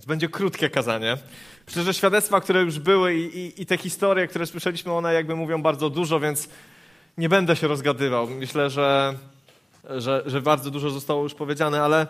Więc będzie krótkie kazanie. Myślę, że świadectwa, które już były i, i, i te historie, które słyszeliśmy, one jakby mówią bardzo dużo, więc nie będę się rozgadywał. Myślę, że, że, że bardzo dużo zostało już powiedziane, ale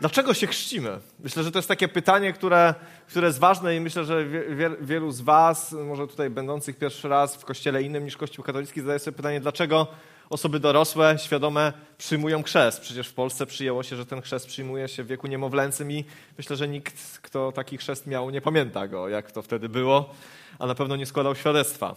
dlaczego się chrzcimy? Myślę, że to jest takie pytanie, które, które jest ważne i myślę, że wie, wielu z Was, może tutaj będących pierwszy raz w kościele innym niż Kościół katolicki, zadaje sobie pytanie, dlaczego osoby dorosłe, świadome przyjmują chrzest. Przecież w Polsce przyjęło się, że ten chrzest przyjmuje się w wieku niemowlęcym i myślę, że nikt, kto taki chrzest miał, nie pamięta go, jak to wtedy było, a na pewno nie składał świadectwa.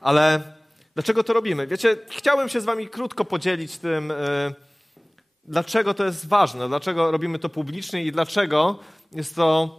Ale dlaczego to robimy? Wiecie, chciałbym się z wami krótko podzielić tym, yy, dlaczego to jest ważne, dlaczego robimy to publicznie i dlaczego jest to,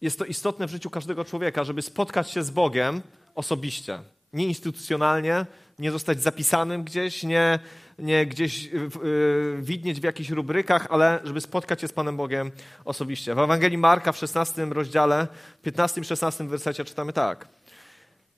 jest to istotne w życiu każdego człowieka, żeby spotkać się z Bogiem osobiście. Nie instytucjonalnie, nie zostać zapisanym gdzieś, nie, nie gdzieś yy, widnieć w jakichś rubrykach, ale żeby spotkać się z Panem Bogiem osobiście. W Ewangelii Marka w 16 rozdziale, 15 i 16 wersecie czytamy tak.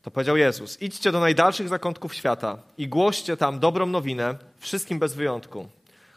To powiedział Jezus. Idźcie do najdalszych zakątków świata i głoście tam dobrą nowinę wszystkim bez wyjątku.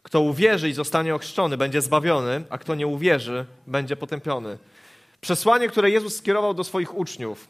Kto uwierzy i zostanie ochrzczony, będzie zbawiony, a kto nie uwierzy, będzie potępiony. Przesłanie, które Jezus skierował do swoich uczniów,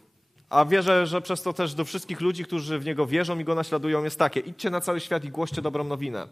a wierzę, że przez to też do wszystkich ludzi, którzy w Niego wierzą i Go naśladują, jest takie. Idźcie na cały świat i głoście dobrą nowinę.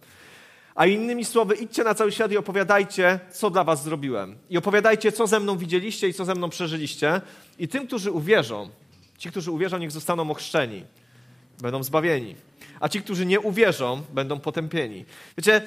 A innymi słowy, idźcie na cały świat i opowiadajcie, co dla was zrobiłem. I opowiadajcie, co ze mną widzieliście i co ze mną przeżyliście. I tym, którzy uwierzą, ci, którzy uwierzą, niech zostaną ochrzczeni. Będą zbawieni. A ci, którzy nie uwierzą, będą potępieni. Wiecie,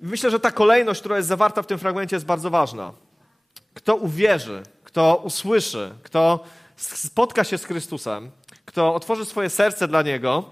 myślę, że ta kolejność, która jest zawarta w tym fragmencie, jest bardzo ważna. Kto uwierzy, kto usłyszy, kto spotka się z Chrystusem, kto otworzy swoje serce dla Niego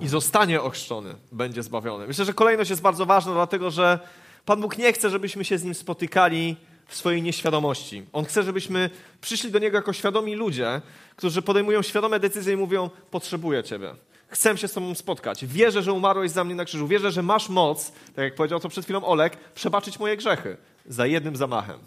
i zostanie ochrzczony, będzie zbawiony. Myślę, że kolejność jest bardzo ważna, dlatego że Pan Bóg nie chce, żebyśmy się z Nim spotykali w swojej nieświadomości. On chce, żebyśmy przyszli do Niego jako świadomi ludzie, którzy podejmują świadome decyzje i mówią: Potrzebuję Ciebie. Chcę się z Tobą spotkać. Wierzę, że umarłeś za mnie na krzyżu. Wierzę, że masz moc, tak jak powiedział to przed chwilą Olek, przebaczyć moje grzechy za jednym zamachem.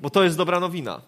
Bo to jest dobra nowina.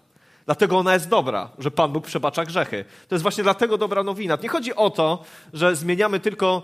Dlatego ona jest dobra, że Pan Bóg przebacza grzechy. To jest właśnie dlatego dobra nowina. Nie chodzi o to, że zmieniamy tylko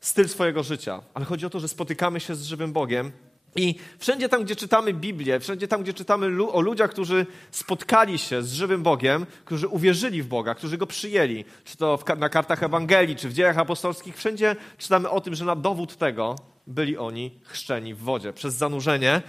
styl swojego życia, ale chodzi o to, że spotykamy się z żywym Bogiem. I wszędzie tam, gdzie czytamy Biblię, wszędzie tam, gdzie czytamy o ludziach, którzy spotkali się z żywym Bogiem, którzy uwierzyli w Boga, którzy go przyjęli, czy to na kartach Ewangelii, czy w dziejach apostolskich, wszędzie czytamy o tym, że na dowód tego byli oni chrzczeni w wodzie przez zanurzenie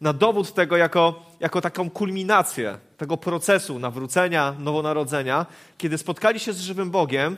na dowód tego jako, jako taką kulminację tego procesu nawrócenia, nowonarodzenia, kiedy spotkali się z żywym Bogiem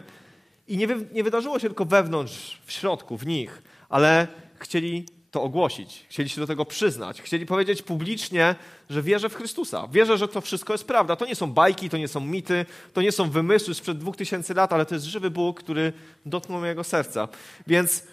i nie, nie wydarzyło się tylko wewnątrz, w środku, w nich, ale chcieli to ogłosić, chcieli się do tego przyznać, chcieli powiedzieć publicznie, że wierzę w Chrystusa. Wierzę, że to wszystko jest prawda. To nie są bajki, to nie są mity, to nie są wymysły sprzed dwóch tysięcy lat, ale to jest żywy Bóg, który dotknął mojego serca. Więc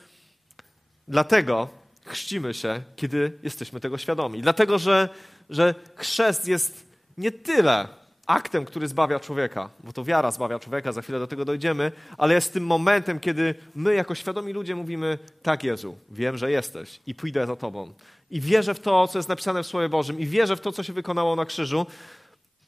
dlatego chrzcimy się, kiedy jesteśmy tego świadomi. Dlatego, że, że chrzest jest nie tyle aktem, który zbawia człowieka, bo to wiara zbawia człowieka, za chwilę do tego dojdziemy, ale jest tym momentem, kiedy my jako świadomi ludzie mówimy, tak Jezu, wiem, że jesteś i pójdę za Tobą. I wierzę w to, co jest napisane w Słowie Bożym i wierzę w to, co się wykonało na krzyżu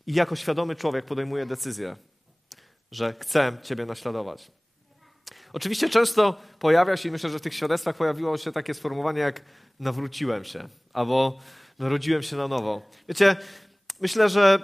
i jako świadomy człowiek podejmuje decyzję, że chcę Ciebie naśladować. Oczywiście często pojawia się, i myślę, że w tych świadectwach pojawiło się takie sformułowanie jak nawróciłem się, albo narodziłem się na nowo. Wiecie, myślę, że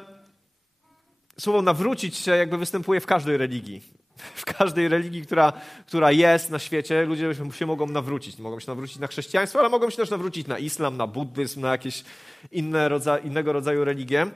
słowo nawrócić się jakby występuje w każdej religii. W każdej religii, która, która jest na świecie, ludzie się mogą nawrócić. Mogą się nawrócić na chrześcijaństwo, ale mogą się też nawrócić na islam, na buddyzm, na jakieś inne rodza innego rodzaju religie.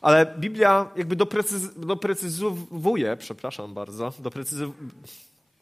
Ale Biblia jakby doprecyz doprecyzowuje, przepraszam bardzo, doprecyzowuje,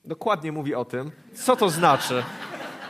dokładnie mówi o tym, co to znaczy.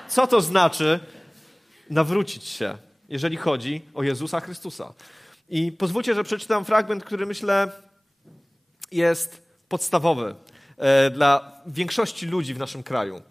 Co to znaczy nawrócić się, jeżeli chodzi o Jezusa Chrystusa. I pozwólcie, że przeczytam fragment, który myślę jest podstawowy e, dla większości ludzi w naszym kraju.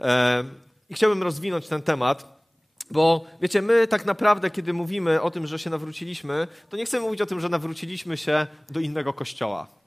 E, I chciałbym rozwinąć ten temat. Bo wiecie, my tak naprawdę, kiedy mówimy o tym, że się nawróciliśmy, to nie chcemy mówić o tym, że nawróciliśmy się do innego kościoła.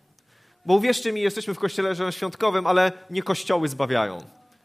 Bo uwierzcie mi, jesteśmy w kościele świątkowym, ale nie kościoły zbawiają.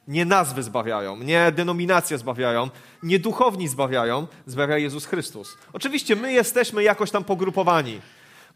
Nie nazwy zbawiają, nie denominacje zbawiają, nie duchowni zbawiają, zbawia Jezus Chrystus. Oczywiście my jesteśmy jakoś tam pogrupowani.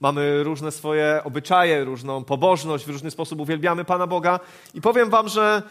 Mamy różne swoje obyczaje, różną pobożność, w różny sposób uwielbiamy Pana Boga. I powiem Wam, że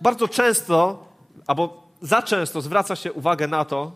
bardzo często, albo za często zwraca się uwagę na to,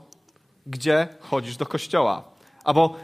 gdzie chodzisz do kościoła. Albo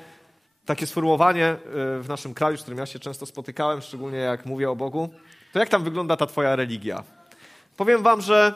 takie sformułowanie e, w naszym kraju, z którym ja się często spotykałem, szczególnie jak mówię o Bogu. To jak tam wygląda ta twoja religia? Powiem wam, że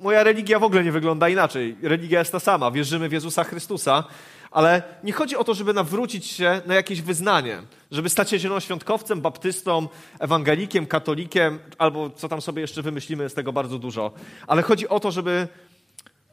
moja religia w ogóle nie wygląda inaczej. Religia jest ta sama. Wierzymy w Jezusa Chrystusa, ale nie chodzi o to, żeby nawrócić się na jakieś wyznanie, żeby stać się zielonoświątkowcem, baptystą, ewangelikiem, katolikiem, albo co tam sobie jeszcze wymyślimy, jest tego bardzo dużo. Ale chodzi o to, żeby,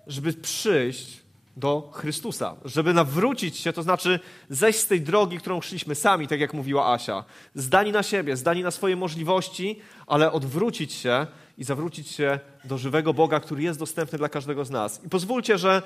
żeby przyjść do Chrystusa, żeby nawrócić się, to znaczy zejść z tej drogi, którą szliśmy sami, tak jak mówiła Asia. Zdani na siebie, zdani na swoje możliwości, ale odwrócić się i zawrócić się do żywego Boga, który jest dostępny dla każdego z nas. I pozwólcie, że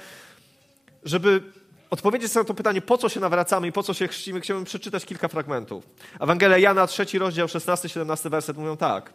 żeby odpowiedzieć na to pytanie, po co się nawracamy i po co się chrzcimy, chciałbym przeczytać kilka fragmentów. Ewangelia Jana, trzeci rozdział, 16-17 werset mówią tak.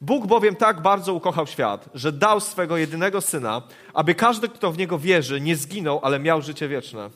Bóg bowiem tak bardzo ukochał świat, że dał swego jedynego syna, aby każdy, kto w niego wierzy, nie zginął, ale miał życie wieczne.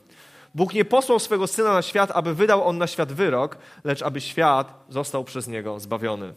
Bóg nie posłał swego syna na świat, aby wydał on na świat wyrok, lecz aby świat został przez niego zbawiony.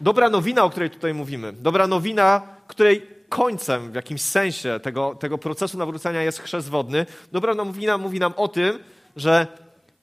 Dobra nowina, o której tutaj mówimy, dobra nowina, której końcem w jakimś sensie tego, tego procesu nawrócenia jest chrzest wodny. Dobra nowina mówi nam o tym, że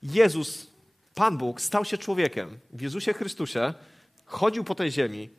Jezus, Pan Bóg, stał się człowiekiem. W Jezusie Chrystusie chodził po tej ziemi,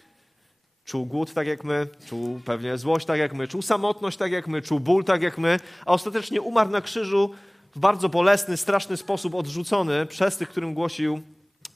czuł głód tak jak my, czuł pewnie złość tak jak my, czuł samotność tak jak my, czuł ból tak jak my, a ostatecznie umarł na krzyżu w bardzo bolesny, straszny sposób odrzucony przez tych, którym głosił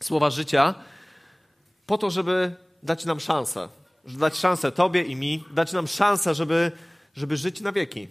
słowa życia, po to, żeby dać nam szansę. Dać szansę Tobie i mi, dać nam szansę, żeby, żeby żyć na wieki.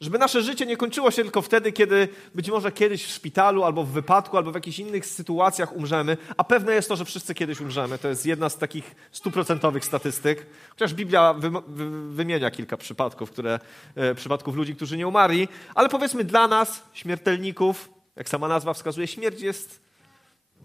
Żeby nasze życie nie kończyło się tylko wtedy, kiedy być może kiedyś w szpitalu, albo w wypadku, albo w jakichś innych sytuacjach umrzemy, a pewne jest to, że wszyscy kiedyś umrzemy. To jest jedna z takich stuprocentowych statystyk. Chociaż Biblia wy, wy, wymienia kilka przypadków, które, e, przypadków ludzi, którzy nie umarli, ale powiedzmy dla nas, śmiertelników, jak sama nazwa wskazuje, śmierć jest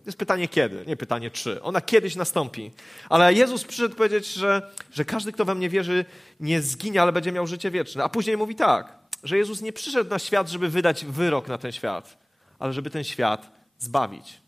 jest pytanie kiedy, nie pytanie czy. Ona kiedyś nastąpi. Ale Jezus przyszedł powiedzieć, że, że każdy, kto we mnie wierzy, nie zginie, ale będzie miał życie wieczne. A później mówi tak, że Jezus nie przyszedł na świat, żeby wydać wyrok na ten świat, ale żeby ten świat zbawić.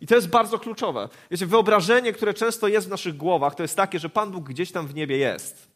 I to jest bardzo kluczowe. Wiecie, wyobrażenie, które często jest w naszych głowach, to jest takie, że Pan Bóg gdzieś tam w niebie jest.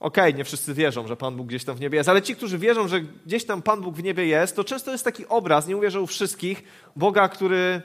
Okej, okay, nie wszyscy wierzą, że Pan Bóg gdzieś tam w niebie jest, ale ci, którzy wierzą, że gdzieś tam Pan Bóg w niebie jest, to często jest taki obraz, nie mówię, że u wszystkich, Boga, który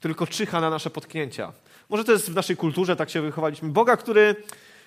tylko czyha na nasze potknięcia. Może to jest w naszej kulturze, tak się wychowaliśmy. Boga, który,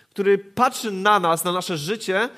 który patrzy na nas, na nasze życie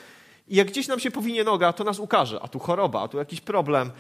i jak gdzieś nam się powinie noga, to nas ukaże. A tu choroba, a tu jakiś problem,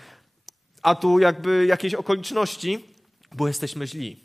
a tu jakby jakieś okoliczności, bo jesteśmy źli.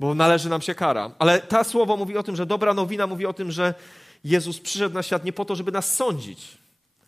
Bo należy nam się kara. Ale ta słowo mówi o tym, że dobra nowina mówi o tym, że Jezus przyszedł na świat nie po to, żeby nas sądzić,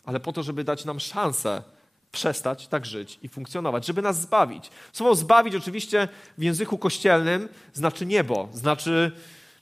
ale po to, żeby dać nam szansę przestać tak żyć i funkcjonować, żeby nas zbawić. Słowo zbawić oczywiście w języku kościelnym znaczy niebo, znaczy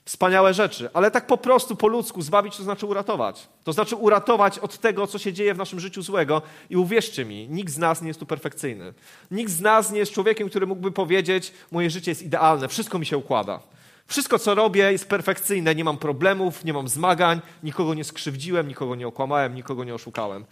wspaniałe rzeczy, ale tak po prostu po ludzku zbawić to znaczy uratować. To znaczy uratować od tego, co się dzieje w naszym życiu złego i uwierzcie mi, nikt z nas nie jest tu perfekcyjny. Nikt z nas nie jest człowiekiem, który mógłby powiedzieć, moje życie jest idealne, wszystko mi się układa. Wszystko, co robię, jest perfekcyjne, nie mam problemów, nie mam zmagań, nikogo nie skrzywdziłem, nikogo nie okłamałem, nikogo nie oszukałem.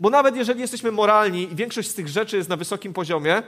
Bo nawet jeżeli jesteśmy moralni i większość z tych rzeczy jest na wysokim poziomie,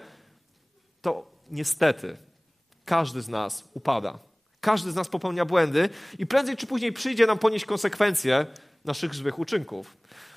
to niestety każdy z nas upada. Każdy z nas popełnia błędy i prędzej czy później przyjdzie nam ponieść konsekwencje naszych złych uczynków.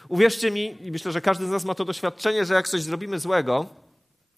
Uwierzcie mi, i myślę, że każdy z nas ma to doświadczenie, że jak coś zrobimy złego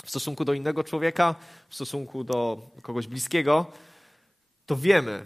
w stosunku do innego człowieka, w stosunku do kogoś bliskiego, to wiemy,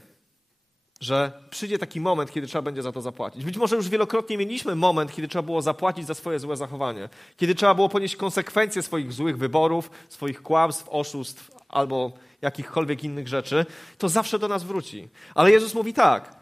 że przyjdzie taki moment, kiedy trzeba będzie za to zapłacić. Być może już wielokrotnie mieliśmy moment, kiedy trzeba było zapłacić za swoje złe zachowanie, kiedy trzeba było ponieść konsekwencje swoich złych wyborów, swoich kłamstw, oszustw albo jakichkolwiek innych rzeczy. To zawsze do nas wróci. Ale Jezus mówi tak: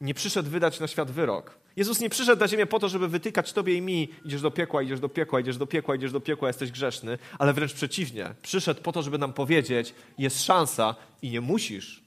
nie przyszedł wydać na świat wyrok. Jezus nie przyszedł na ziemię po to, żeby wytykać tobie i mi, idziesz do piekła, idziesz do piekła, idziesz do piekła, idziesz do piekła, jesteś grzeszny, ale wręcz przeciwnie. Przyszedł po to, żeby nam powiedzieć, jest szansa i nie musisz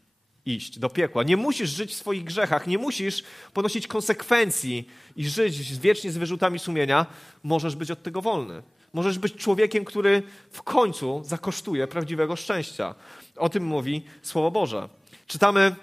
iść do piekła. Nie musisz żyć w swoich grzechach, nie musisz ponosić konsekwencji i żyć wiecznie z wyrzutami sumienia. Możesz być od tego wolny. Możesz być człowiekiem, który w końcu zakosztuje prawdziwego szczęścia. O tym mówi Słowo Boże. Czytamy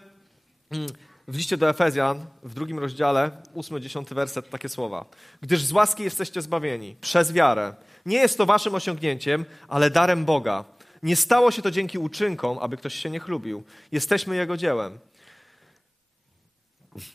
mm, w liście do Efezjan, w drugim rozdziale, 8-10 werset, takie słowa. Gdyż z łaski jesteście zbawieni, przez wiarę. Nie jest to waszym osiągnięciem, ale darem Boga nie stało się to dzięki uczynkom, aby ktoś się nie chlubił. Jesteśmy Jego dziełem.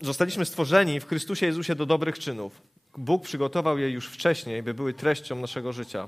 Zostaliśmy stworzeni w Chrystusie Jezusie do dobrych czynów. Bóg przygotował je już wcześniej, by były treścią naszego życia.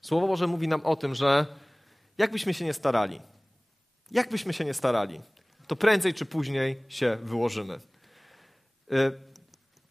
Słowo Boże mówi nam o tym, że jakbyśmy się nie starali, jakbyśmy się nie starali, to prędzej czy później się wyłożymy. Y,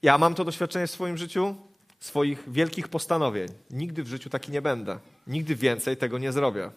ja mam to doświadczenie w swoim życiu, swoich wielkich postanowień. Nigdy w życiu taki nie będę. Nigdy więcej tego nie zrobię.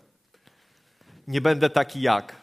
Nie będę taki jak.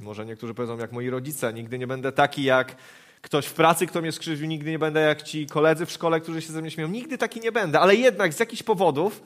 Może niektórzy powiedzą, jak moi rodzice. Nigdy nie będę taki jak ktoś w pracy, kto mnie skrzywdził. Nigdy nie będę jak ci koledzy w szkole, którzy się ze mnie śmieją. Nigdy taki nie będę. Ale jednak z jakichś powodów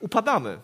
upadamy.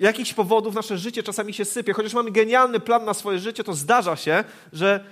Jakichś powodów nasze życie czasami się sypie. Chociaż mamy genialny plan na swoje życie, to zdarza się, że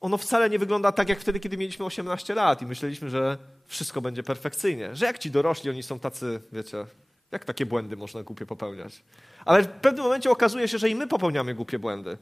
ono wcale nie wygląda tak, jak wtedy, kiedy mieliśmy 18 lat i myśleliśmy, że wszystko będzie perfekcyjnie. Że jak ci dorośli, oni są tacy, wiecie, jak takie błędy można głupie popełniać? Ale w pewnym momencie okazuje się, że i my popełniamy głupie błędy.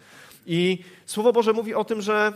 I Słowo Boże mówi o tym, że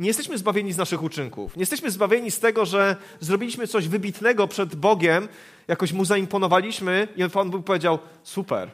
nie jesteśmy zbawieni z naszych uczynków. Nie jesteśmy zbawieni z tego, że zrobiliśmy coś wybitnego przed Bogiem, jakoś mu zaimponowaliśmy i Pan Bóg powiedział: Super,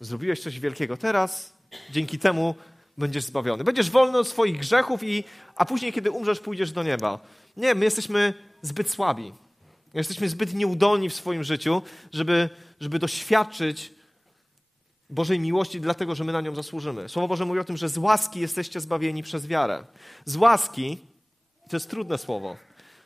zrobiłeś coś wielkiego. Teraz dzięki temu będziesz zbawiony. Będziesz wolny od swoich grzechów, i, a później, kiedy umrzesz, pójdziesz do nieba. Nie, my jesteśmy zbyt słabi. Jesteśmy zbyt nieudolni w swoim życiu, żeby, żeby doświadczyć Bożej miłości, dlatego że my na nią zasłużymy. Słowo Boże mówi o tym, że z łaski jesteście zbawieni przez wiarę. Z łaski, to jest trudne słowo,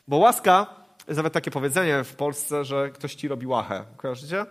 bo łaska, jest nawet takie powiedzenie w Polsce, że ktoś ci robi łachę. Kojarzycie?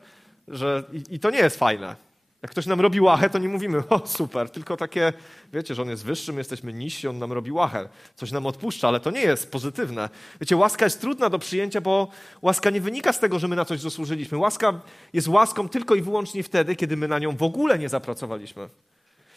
Że, i, I to nie jest fajne. Jak ktoś nam robi łachę, to nie mówimy, o super, tylko takie, wiecie, że on jest wyższy, my jesteśmy niżsi, on nam robi łachę. Coś nam odpuszcza, ale to nie jest pozytywne. Wiecie, łaska jest trudna do przyjęcia, bo łaska nie wynika z tego, że my na coś zasłużyliśmy. Łaska jest łaską tylko i wyłącznie wtedy, kiedy my na nią w ogóle nie zapracowaliśmy.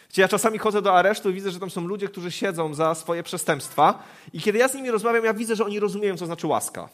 Wiecie, ja czasami chodzę do aresztu i widzę, że tam są ludzie, którzy siedzą za swoje przestępstwa i kiedy ja z nimi rozmawiam, ja widzę, że oni rozumieją, co znaczy łaska.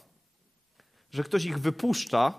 Że ktoś ich wypuszcza,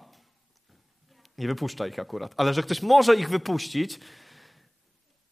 nie wypuszcza ich akurat, ale że ktoś może ich wypuścić,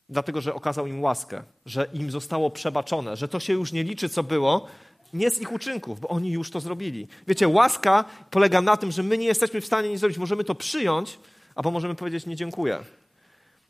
dlatego że okazał im łaskę, że im zostało przebaczone, że to się już nie liczy, co było, nie z ich uczynków, bo oni już to zrobili. Wiecie, łaska polega na tym, że my nie jesteśmy w stanie nic zrobić. Możemy to przyjąć, albo możemy powiedzieć nie dziękuję.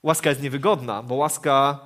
Łaska jest niewygodna, bo łaska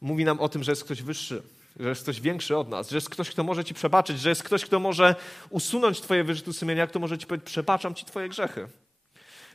mówi nam o tym, że jest ktoś wyższy, że jest ktoś większy od nas, że jest ktoś, kto może ci przebaczyć, że jest ktoś, kto może usunąć twoje wyrzuty sumienia, kto może ci powiedzieć, przebaczam ci twoje grzechy.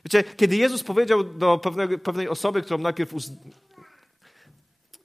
Wiecie, kiedy Jezus powiedział do pewnej, pewnej osoby, którą najpierw uz...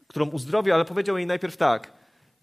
którą uzdrowił, ale powiedział jej najpierw tak,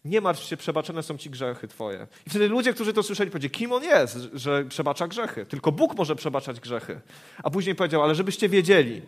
nie martw się, przebaczone są ci grzechy twoje. I wtedy ludzie, którzy to słyszeli, powiedzieli, kim on jest, że przebacza grzechy. Tylko Bóg może przebaczać grzechy. A później powiedział, ale żebyście wiedzieli,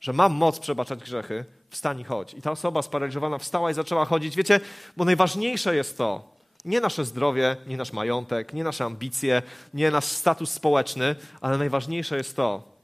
że mam moc przebaczać grzechy, wstań i chodź. I ta osoba sparaliżowana wstała i zaczęła chodzić. Wiecie, bo najważniejsze jest to, nie nasze zdrowie, nie nasz majątek, nie nasze ambicje, nie nasz status społeczny, ale najważniejsze jest to,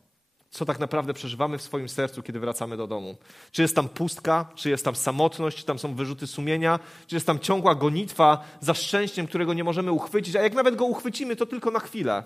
co tak naprawdę przeżywamy w swoim sercu, kiedy wracamy do domu. Czy jest tam pustka, czy jest tam samotność, czy tam są wyrzuty sumienia, czy jest tam ciągła gonitwa za szczęściem, którego nie możemy uchwycić, a jak nawet go uchwycimy, to tylko na chwilę.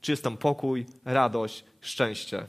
Czy jest tam pokój, radość, szczęście.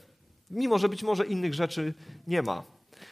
Mimo, że być może innych rzeczy nie ma.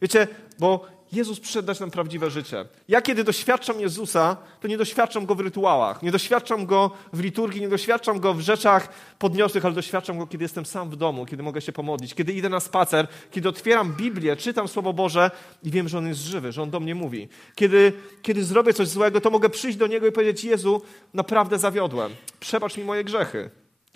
Wiecie, bo Jezus przyszedł dać nam prawdziwe życie. Ja kiedy doświadczam Jezusa, to nie doświadczam Go w rytuałach, nie doświadczam Go w liturgii, nie doświadczam Go w rzeczach podniosłych, ale doświadczam Go, kiedy jestem sam w domu, kiedy mogę się pomodlić, kiedy idę na spacer, kiedy otwieram Biblię, czytam Słowo Boże i wiem, że On jest żywy, że On do mnie mówi. Kiedy, kiedy zrobię coś złego, to mogę przyjść do Niego i powiedzieć, Jezu, naprawdę zawiodłem, przebacz mi moje grzechy.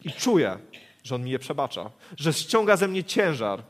I czuję, że On mi je przebacza, że ściąga ze mnie ciężar,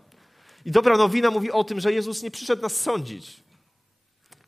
i dobra nowina mówi o tym, że Jezus nie przyszedł nas sądzić.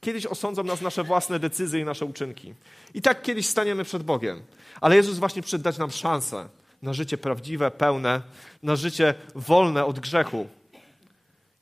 Kiedyś osądzą nas nasze własne decyzje i nasze uczynki. I tak kiedyś staniemy przed Bogiem. Ale Jezus właśnie przyszedł dać nam szansę na życie prawdziwe, pełne, na życie wolne od grzechu.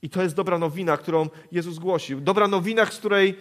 I to jest dobra nowina, którą Jezus głosił. Dobra nowina, z której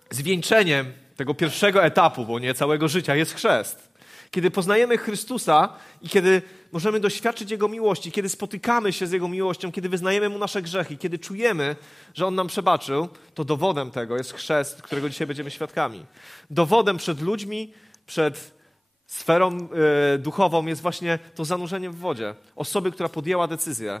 zwieńczeniem tego pierwszego etapu, bo nie całego życia, jest chrzest. Kiedy poznajemy Chrystusa i kiedy możemy doświadczyć Jego miłości, kiedy spotykamy się z Jego miłością, kiedy wyznajemy Mu nasze grzechy, kiedy czujemy, że On nam przebaczył, to dowodem tego jest chrzest, którego dzisiaj będziemy świadkami. Dowodem przed ludźmi, przed sferą y, duchową jest właśnie to zanurzenie w wodzie. Osoby, która podjęła decyzję,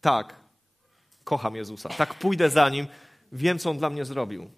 tak, kocham Jezusa, tak pójdę za Nim, wiem, co On dla mnie zrobił.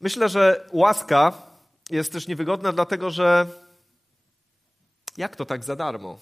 Myślę, że łaska jest też niewygodna, dlatego że jak to tak za darmo?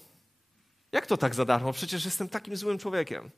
Jak to tak za darmo? Przecież jestem takim złym człowiekiem.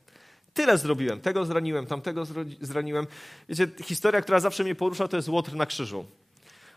Tyle zrobiłem, tego zraniłem, tamtego zraniłem. Wiecie, historia, która zawsze mnie porusza, to jest Łotr na krzyżu.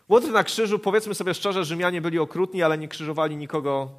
Łotr na krzyżu, powiedzmy sobie szczerze, Rzymianie byli okrutni, ale nie krzyżowali nikogo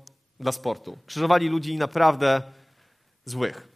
dla sportu. Krzyżowali ludzi naprawdę złych.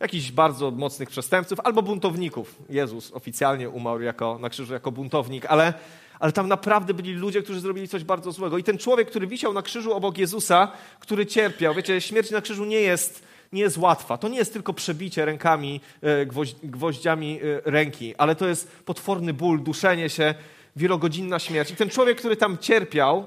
Jakichś bardzo mocnych przestępców albo buntowników. Jezus oficjalnie umarł jako, na krzyżu jako buntownik, ale, ale tam naprawdę byli ludzie, którzy zrobili coś bardzo złego. I ten człowiek, który wisiał na krzyżu obok Jezusa, który cierpiał, wiecie, śmierć na krzyżu nie jest, nie jest łatwa. To nie jest tylko przebicie rękami, e, gwoździami e, ręki, ale to jest potworny ból, duszenie się, wielogodzinna śmierć. I ten człowiek, który tam cierpiał,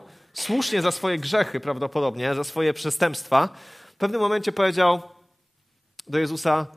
słusznie za swoje grzechy prawdopodobnie, za swoje przestępstwa, w pewnym momencie powiedział do Jezusa: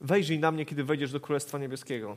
Wejrzyj na mnie, kiedy wejdziesz do Królestwa Niebieskiego.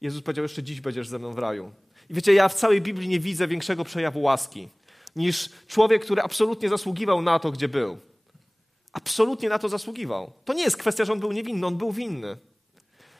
Jezus powiedział: Jeszcze dziś będziesz ze mną w raju. I wiecie, ja w całej Biblii nie widzę większego przejawu łaski niż człowiek, który absolutnie zasługiwał na to, gdzie był. Absolutnie na to zasługiwał. To nie jest kwestia, że on był niewinny, on był winny.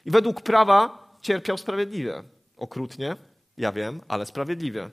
I według prawa cierpiał sprawiedliwie. Okrutnie, ja wiem, ale sprawiedliwie.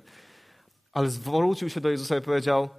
Ale zwrócił się do Jezusa i powiedział: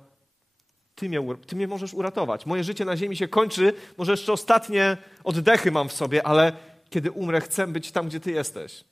ty mnie, ty mnie możesz uratować. Moje życie na ziemi się kończy, może jeszcze ostatnie oddechy mam w sobie, ale kiedy umrę, chcę być tam, gdzie Ty jesteś.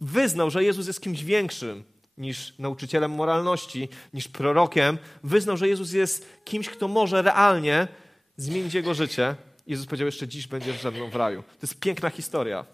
Wyznał, że Jezus jest kimś większym niż nauczycielem moralności, niż prorokiem. Wyznał, że Jezus jest kimś, kto może realnie zmienić jego życie. Jezus powiedział, jeszcze dziś będziesz ze mną w raju. To jest piękna historia.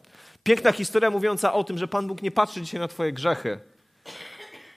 Piękna historia mówiąca o tym, że Pan Bóg nie patrzy dzisiaj na Twoje grzechy,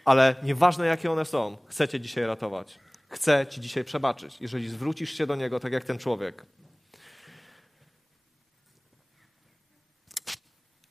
ale nieważne jakie one są, chcecie dzisiaj ratować. Chce Ci dzisiaj przebaczyć, jeżeli zwrócisz się do Niego tak jak ten człowiek.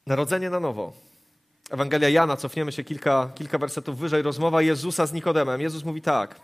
Narodzenie na nowo. Ewangelia Jana, cofniemy się kilka, kilka wersetów wyżej, rozmowa Jezusa z Nikodemem. Jezus mówi tak.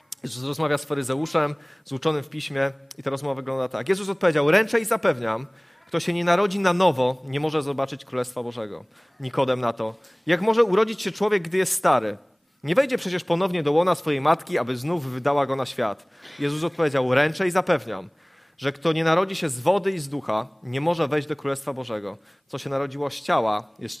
Jezus rozmawia z faryzeuszem, z uczonym w piśmie i ta rozmowa wygląda tak. Jezus odpowiedział, ręczę i zapewniam, kto się nie narodzi na nowo, nie może zobaczyć Królestwa Bożego. Nikodem na to. Jak może urodzić się człowiek, gdy jest stary? Nie wejdzie przecież ponownie do łona swojej matki, aby znów wydała go na świat. Jezus odpowiedział, ręczę i zapewniam, że kto nie narodzi się z wody i z ducha, nie może wejść do Królestwa Bożego. Co się narodziło z ciała, jest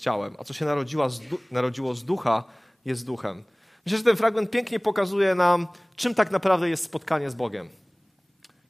ciałem, a co się narodziło z, narodziło z ducha, jest duchem. Myślę, że ten fragment pięknie pokazuje nam, czym tak naprawdę jest spotkanie z Bogiem.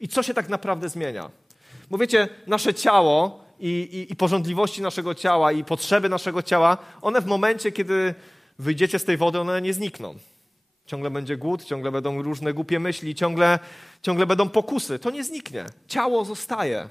I co się tak naprawdę zmienia. Bo wiecie, nasze ciało i, i, i porządliwości naszego ciała i potrzeby naszego ciała, one w momencie, kiedy wyjdziecie z tej wody, one nie znikną. Ciągle będzie głód, ciągle będą różne głupie myśli, ciągle, ciągle będą pokusy. To nie zniknie. Ciało zostaje.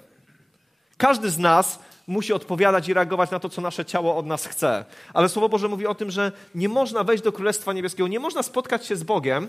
Każdy z nas musi odpowiadać i reagować na to, co nasze ciało od nas chce. Ale Słowo Boże mówi o tym, że nie można wejść do Królestwa Niebieskiego, nie można spotkać się z Bogiem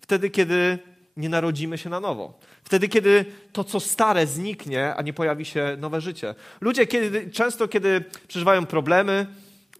wtedy, kiedy nie narodzimy się na nowo. Wtedy, kiedy to, co stare, zniknie, a nie pojawi się nowe życie. Ludzie kiedy, często, kiedy przeżywają problemy,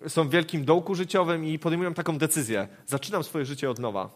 są w wielkim dołku życiowym i podejmują taką decyzję. Zaczynam swoje życie od nowa.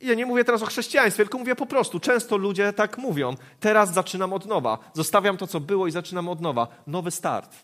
I ja nie mówię teraz o chrześcijaństwie, tylko mówię po prostu. Często ludzie tak mówią. Teraz zaczynam od nowa. Zostawiam to, co było i zaczynam od nowa. Nowy start.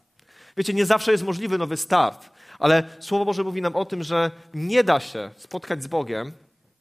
Wiecie, nie zawsze jest możliwy nowy start, ale Słowo Boże mówi nam o tym, że nie da się spotkać z Bogiem,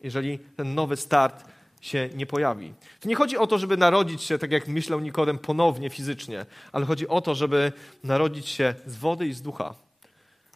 jeżeli ten nowy start się nie pojawi. To nie chodzi o to, żeby narodzić się, tak jak myślał Nikodem, ponownie fizycznie, ale chodzi o to, żeby narodzić się z wody i z ducha.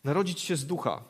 Narodzić się z ducha.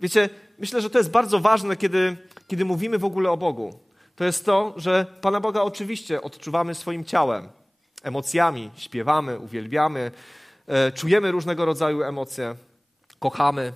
Wiecie, myślę, że to jest bardzo ważne, kiedy, kiedy mówimy w ogóle o Bogu. To jest to, że Pana Boga oczywiście odczuwamy swoim ciałem, emocjami, śpiewamy, uwielbiamy, e, czujemy różnego rodzaju emocje, kochamy.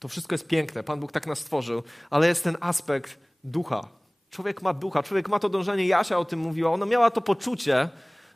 To wszystko jest piękne, Pan Bóg tak nas stworzył, ale jest ten aspekt ducha. Człowiek ma ducha, człowiek ma to dążenie, Jasia o tym mówiła, ona miała to poczucie,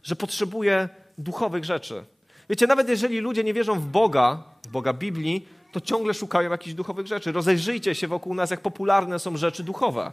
że potrzebuje duchowych rzeczy. Wiecie, nawet jeżeli ludzie nie wierzą w Boga, w Boga Biblii, to ciągle szukają jakichś duchowych rzeczy. Rozejrzyjcie się wokół nas, jak popularne są rzeczy duchowe.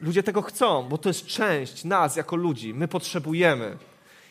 Ludzie tego chcą, bo to jest część nas jako ludzi. My potrzebujemy.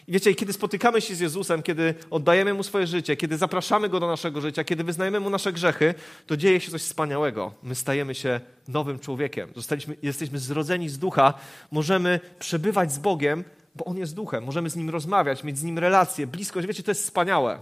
I wiecie, kiedy spotykamy się z Jezusem, kiedy oddajemy Mu swoje życie, kiedy zapraszamy Go do naszego życia, kiedy wyznajemy Mu nasze grzechy, to dzieje się coś wspaniałego. My stajemy się nowym człowiekiem. Zostaliśmy, jesteśmy zrodzeni z ducha, możemy przebywać z Bogiem, bo On jest duchem. Możemy z Nim rozmawiać, mieć z Nim relacje, bliskość. Wiecie, to jest wspaniałe.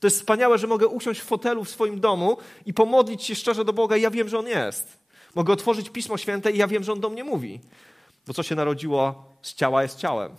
To jest wspaniałe, że mogę usiąść w fotelu w swoim domu i pomodlić się szczerze do Boga ja wiem, że On jest. Mogę otworzyć Pismo Święte i ja wiem, że On do mnie mówi. Bo co się narodziło z ciała jest ciałem.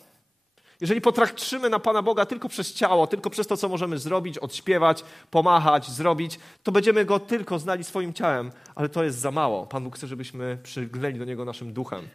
Jeżeli potraktrzymy na Pana Boga tylko przez ciało, tylko przez to, co możemy zrobić, odśpiewać, pomachać, zrobić, to będziemy Go tylko znali swoim ciałem, ale to jest za mało. Pan Bóg chce, żebyśmy przygnęli do Niego naszym duchem.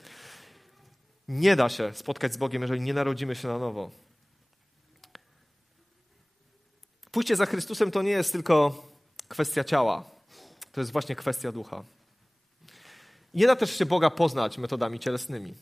Nie da się spotkać z Bogiem, jeżeli nie narodzimy się na nowo. Pójście za Chrystusem to nie jest tylko kwestia ciała, to jest właśnie kwestia ducha. Nie da też się Boga poznać metodami cielesnymi.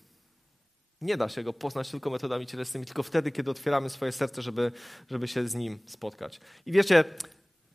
Nie da się go poznać tylko metodami cielesnymi, tylko wtedy, kiedy otwieramy swoje serce, żeby, żeby się z nim spotkać. I wiecie,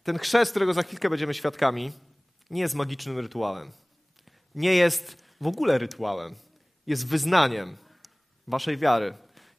ten chrzest, którego za chwilkę będziemy świadkami, nie jest magicznym rytuałem. Nie jest w ogóle rytuałem. Jest wyznaniem waszej wiary.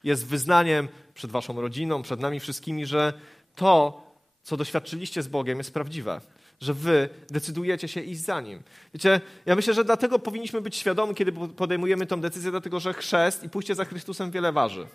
Jest wyznaniem przed waszą rodziną, przed nami wszystkimi, że to, co doświadczyliście z Bogiem, jest prawdziwe że wy decydujecie się iść za nim. Wiecie, ja myślę, że dlatego powinniśmy być świadomi, kiedy podejmujemy tę decyzję, dlatego że chrzest i pójście za Chrystusem wiele waży.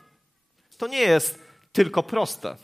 To nie jest tylko proste.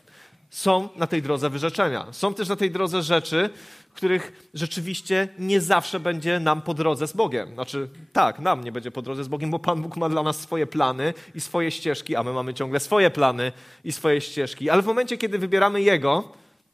Są na tej drodze wyrzeczenia. Są też na tej drodze rzeczy, których rzeczywiście nie zawsze będzie nam po drodze z Bogiem. Znaczy, tak, nam nie będzie po drodze z Bogiem, bo Pan Bóg ma dla nas swoje plany i swoje ścieżki, a my mamy ciągle swoje plany i swoje ścieżki. Ale w momencie, kiedy wybieramy Jego,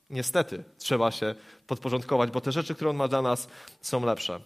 niestety trzeba się podporządkować, bo te rzeczy, które On ma dla nas, są lepsze.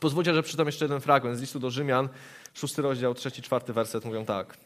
Pozwólcie, że przeczytam jeszcze jeden fragment z listu do Rzymian, szósty rozdział, trzeci, czwarty werset, mówią tak.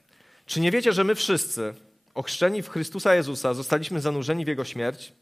Czy nie wiecie, że my wszyscy, ochrzczeni w Chrystusa Jezusa, zostaliśmy zanurzeni w Jego śmierć?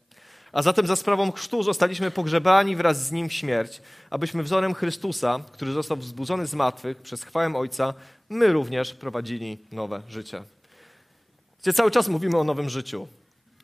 A zatem za sprawą chrztu zostaliśmy pogrzebani wraz z Nim w śmierć, abyśmy wzorem Chrystusa, który został wzbudzony z martwych przez chwałę Ojca, my również prowadzili nowe życie. Gdzie cały czas mówimy o nowym życiu.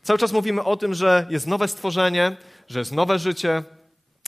Cały czas mówimy o tym, że jest nowe stworzenie, że jest nowe życie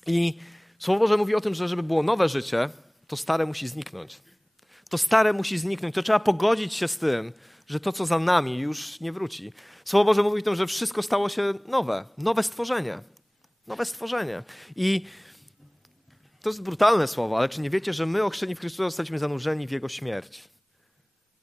i Słowo Boże mówi o tym, że żeby było nowe życie, to stare musi zniknąć. To stare musi zniknąć. To trzeba pogodzić się z tym, że to, co za nami, już nie wróci. Słowo Boże mówi o tym, że wszystko stało się nowe. Nowe stworzenie. Nowe stworzenie. I to jest brutalne słowo, ale czy nie wiecie, że my ochrzczeni w Chrystusa zostaliśmy zanurzeni w Jego śmierć?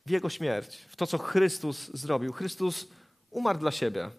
W Jego śmierć. W to, co Chrystus zrobił. Chrystus umarł dla siebie.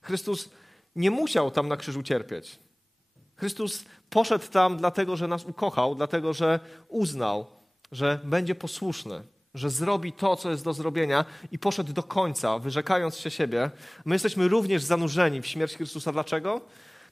Chrystus nie musiał tam na krzyżu cierpieć. Chrystus poszedł tam dlatego, że nas ukochał, dlatego, że uznał, że będzie posłuszny, że zrobi to, co jest do zrobienia i poszedł do końca, wyrzekając się siebie. My jesteśmy również zanurzeni w śmierć Chrystusa. Dlaczego?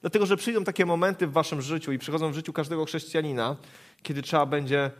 Dlatego, że przyjdą takie momenty w waszym życiu i przychodzą w życiu każdego chrześcijanina, kiedy trzeba będzie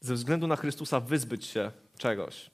ze względu na Chrystusa wyzbyć się czegoś.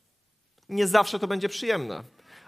Nie zawsze to będzie przyjemne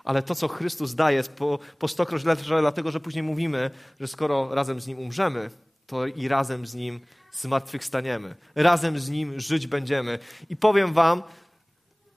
ale to, co Chrystus daje, po, po stokroć lepsze, dlatego że później mówimy, że skoro razem z Nim umrzemy, to i razem z Nim zmartwychwstaniemy. Razem z Nim żyć będziemy. I powiem Wam,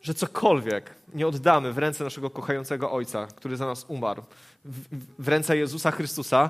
że cokolwiek nie oddamy w ręce naszego kochającego Ojca, który za nas umarł, w, w ręce Jezusa Chrystusa,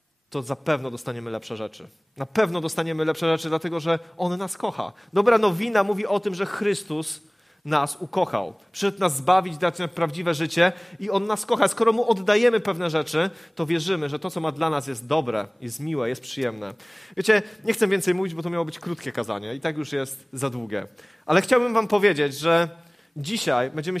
to zapewne dostaniemy lepsze rzeczy. Na pewno dostaniemy lepsze rzeczy, dlatego że On nas kocha. Dobra nowina mówi o tym, że Chrystus nas ukochał. Przyszedł nas zbawić, dać nam prawdziwe życie i On nas kocha. Skoro Mu oddajemy pewne rzeczy, to wierzymy, że to, co ma dla nas jest dobre, jest miłe, jest przyjemne. Wiecie, nie chcę więcej mówić, bo to miało być krótkie kazanie i tak już jest za długie. Ale chciałbym wam powiedzieć, że dzisiaj będziemy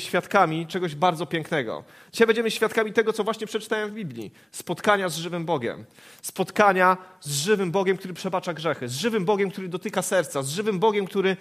świadkami czegoś bardzo pięknego. Dzisiaj będziemy świadkami tego, co właśnie przeczytałem w Biblii. Spotkania z żywym Bogiem. Spotkania z żywym Bogiem, który przebacza grzechy. Z żywym Bogiem, który dotyka serca. Z żywym Bogiem, który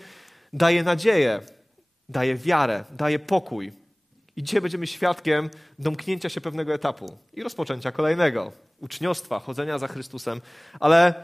daje nadzieję daje wiarę, daje pokój. I dzisiaj będziemy świadkiem domknięcia się pewnego etapu i rozpoczęcia kolejnego uczniostwa, chodzenia za Chrystusem. Ale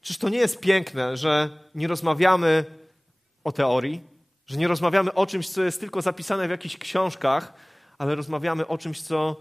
czyż to nie jest piękne, że nie rozmawiamy o teorii, że nie rozmawiamy o czymś, co jest tylko zapisane w jakichś książkach, ale rozmawiamy o czymś, co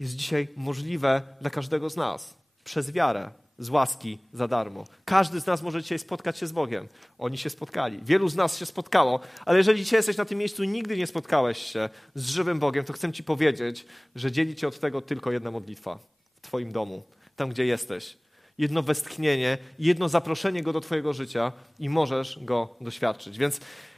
jest dzisiaj możliwe dla każdego z nas przez wiarę, z łaski za darmo. Każdy z nas może dzisiaj spotkać się z Bogiem. Oni się spotkali. Wielu z nas się spotkało, ale jeżeli dzisiaj jesteś na tym miejscu i nigdy nie spotkałeś się z żywym Bogiem, to chcę Ci powiedzieć, że dzieli Cię od tego tylko jedna modlitwa w Twoim domu, tam gdzie jesteś. Jedno westchnienie, jedno zaproszenie Go do Twojego życia i możesz Go doświadczyć. Więc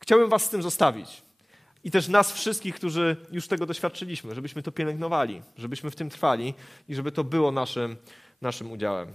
chciałbym Was z tym zostawić. I też nas wszystkich, którzy już tego doświadczyliśmy, żebyśmy to pielęgnowali, żebyśmy w tym trwali i żeby to było naszym, naszym udziałem.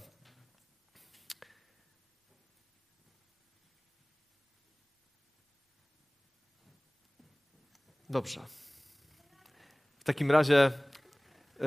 Dobrze. W takim razie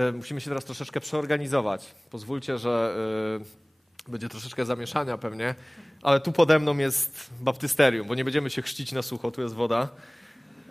y, musimy się teraz troszeczkę przeorganizować. Pozwólcie, że y, będzie troszeczkę zamieszania pewnie, ale tu pode mną jest baptysterium, bo nie będziemy się chrzcić na sucho, tu jest woda.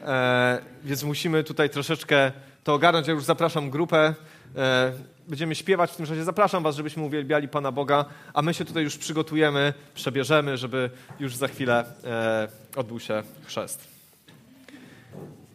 E, więc musimy tutaj troszeczkę to ogarnąć. Ja już zapraszam grupę. E, będziemy śpiewać w tym czasie. Zapraszam Was, żebyśmy uwielbiali Pana Boga, a my się tutaj już przygotujemy, przebierzemy, żeby już za chwilę e, odbył się chrzest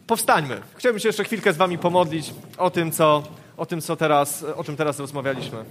powstańmy. Chciałbym się jeszcze chwilkę z wami pomodlić o tym, co, o tym, co teraz, o czym teraz rozmawialiśmy.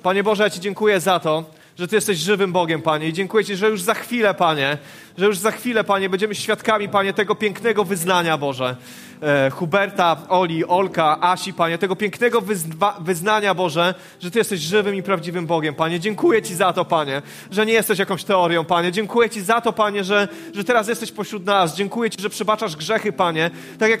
Panie Boże, ja Ci dziękuję za to, że Ty jesteś żywym Bogiem, Panie. I dziękuję Ci, że już za chwilę, Panie, że już za chwilę, Panie, będziemy świadkami, Panie, tego pięknego wyznania, Boże. E, Huberta, Oli, Olka, Asi, Panie, tego pięknego wyzwa, wyznania, Boże, że Ty jesteś żywym i prawdziwym Bogiem, Panie. Dziękuję Ci za to, Panie, że nie jesteś jakąś teorią, Panie. Dziękuję Ci za to, Panie, że, że teraz jesteś pośród nas. Dziękuję Ci, że przebaczasz grzechy, Panie. Tak jak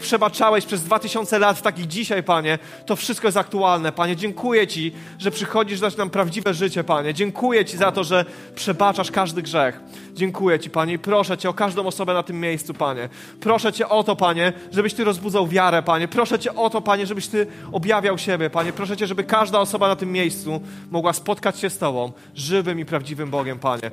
przebaczałeś przez dwa tysiące lat, tak i dzisiaj, Panie. To wszystko jest aktualne, Panie. Dziękuję Ci, że przychodzisz dać nam prawdziwe życie, Panie. Dziękuję Ci za to, że przebaczasz każdy grzech. Dziękuję Ci, Panie, i proszę Cię o każdą osobę na tym miejscu, Panie. Proszę Cię o to, Panie, żebyś Ty rozbudzał wiarę, Panie. Proszę Cię o to, Panie, żebyś Ty objawiał siebie, Panie. Proszę Cię, żeby każda osoba na tym miejscu mogła spotkać się z Tobą, żywym i prawdziwym Bogiem, Panie.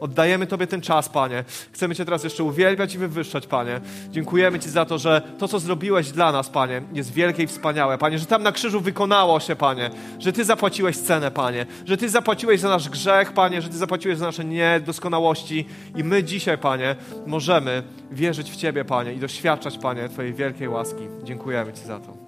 Oddajemy Tobie ten czas, Panie. Chcemy Cię teraz jeszcze uwielbiać i wywyższać, Panie. Dziękujemy Ci za to, że to, co zrobiłeś dla nas, Panie, jest wielkie i wspaniałe, Panie. Że tam na krzyżu wykonało się, Panie. Że Ty zapłaciłeś cenę, Panie. Że Ty zapłaciłeś za nasz grzech, Panie. Że Ty zapłaciłeś za nasze niedoskonałości. I my dzisiaj, Panie, możemy wierzyć w Ciebie, Panie, i doświadczać, Panie, Twojej wielkiej łaski. Dziękujemy Ci za to.